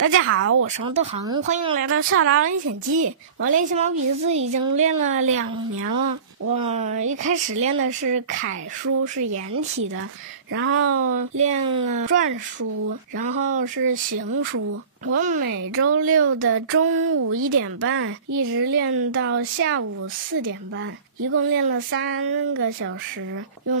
大家好，我是王杜恒，欢迎来到《少达历险记》。我练习毛笔字已经练了两年了。我一开始练的是楷书，是颜体的，然后练了篆书，然后是行书。我每周六的中午一点半一直练到下午四点半，一共练了三个小时。用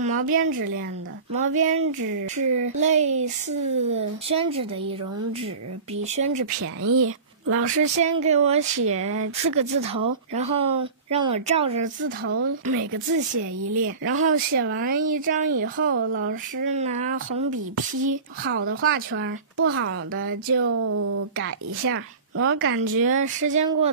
毛边纸练的，毛边纸是类似宣纸的一种纸，比宣纸便宜。老师先给我写四个字头，然后让我照着字头每个字写一列，然后写完一张以后，老师拿红笔批，好的画圈，不好的就改一下。我感觉时间过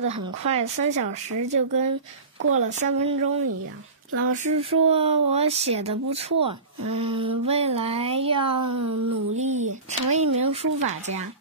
得很快，三小时就跟过了三分钟一样。老师说我写的不错，嗯，未来要努力成一名书法家。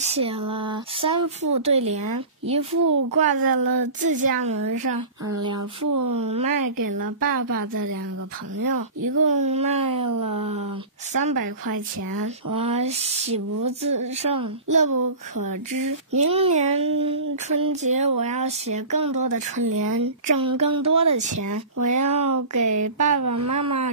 写了三副对联，一副挂在了自家门上，嗯，两副卖给了爸爸的两个朋友，一共卖了三百块钱，我喜不自胜，乐不可支。明年春节我要写更多的春联，挣更多的钱，我要给爸爸妈妈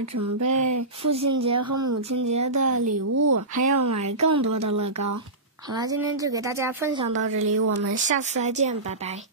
准备父亲节和母亲节的。礼物还要买更多的乐高。好了，今天就给大家分享到这里，我们下次再见，拜拜。